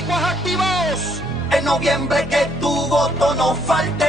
boricuas activados En noviembre que tu voto no falte.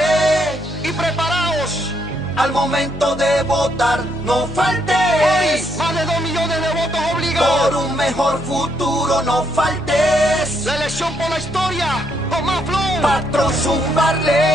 y preparados. Al momento de votar, no Hoy, faltes. más de dos millones de votos obligados. Por un mejor futuro, no faltes. La elección por la historia con más flow. Patrón Zumbarle.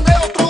meu